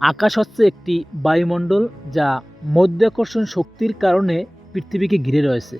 আকাশ হচ্ছে একটি বায়ুমণ্ডল যা মধ্যাকর্ষণ শক্তির কারণে পৃথিবীকে ঘিরে রয়েছে।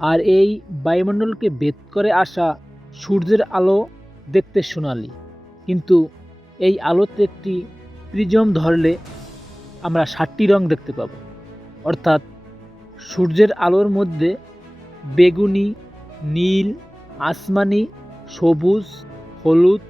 আর এই বায়ুমণ্ডলকে ভেদ করে আসা সূর্যের আলো দেখতে সোনালি। কিন্তু এই আলোতে একটি প্রিজম ধরলে আমরা ষাটটি রং দেখতে পাবো। অর্থাৎ সূর্যের আলোর মধ্যে বেগুনি, নীল, আসমানি, সবুজ, হলুদ,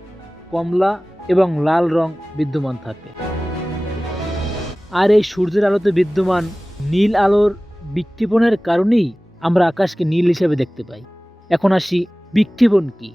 কমলা এবং লাল রং বিদ্যমান থাকে। আর এই সূর্যের আলোতে বিদ্যমান নীল আলোর বিক্ষেপণের কারণেই আমরা আকাশকে নীল হিসেবে দেখতে পাই। এখন আসি বিক্ষেপণ কি?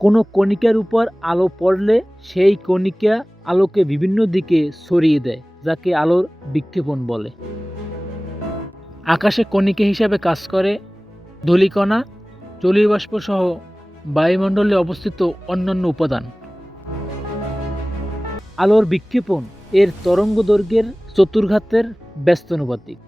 কোনো কণিকার উপর আলো পড়লে সেই কণিকা আলোকে বিভিন্ন দিকে সরিয়ে দেয়, যাকে আলোর বিক্ষেপণ বলে। আকাশে কণিকা হিসাবে কাজ করে ধূলিকণা জলীয় বাষ্প সহ বায়ুমণ্ডলে অবস্থিত অন্যান্য উপাদান। আলোর বিক্ষেপণ এর তরঙ্গ দৈর্ঘ্যের চতুর্ঘাতের ব্যস্তানুপাতিক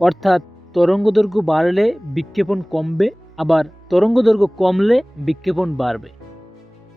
অর্থাৎ তরঙ্গ দৈর্ঘ্য বাড়লে বিক্ষেপণ কমবে, আবার তরঙ্গ দৈর্ঘ্য কমলে বিক্ষেপণ বাড়বে।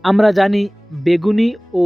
আমরা জানি বেগুনি ও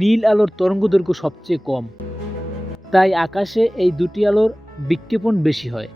নীল আলোর তরঙ্গ দৈর্ঘ্য সবচেয়ে কম। তাই আকাশে এই দুটি আলোর বিক্ষেপণ বেশি হয়।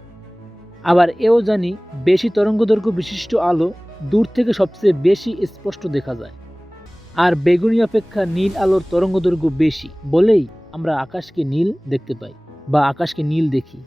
আবার এও জানি বেশি তরঙ্গদৈর্ঘ্য বিশিষ্ট আলো দূর থেকে সবচেয়ে বেশি স্পষ্ট দেখা যায়। আর বেগুনি অপেক্ষা নীল আলোর তরঙ্গদৈর্ঘ্য বেশি বলেই আমরা আকাশকে নীল দেখতে পাই বা আকাশকে নীল দেখি।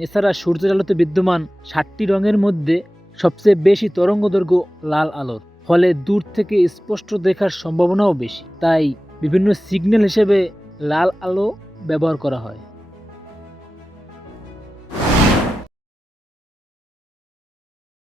এছাড়া সূর্যের আলোতে বিদ্যমান ষাটটি রঙের মধ্যে সবচেয়ে বেশি তরঙ্গদৈর্ঘ্য লাল আলোর, ফলে দূর থেকে স্পষ্ট দেখার সম্ভাবনাও বেশি। তাই বিভিন্ন সিগন্যাল হিসেবে লাল আলো ব্যবহার করা হয়।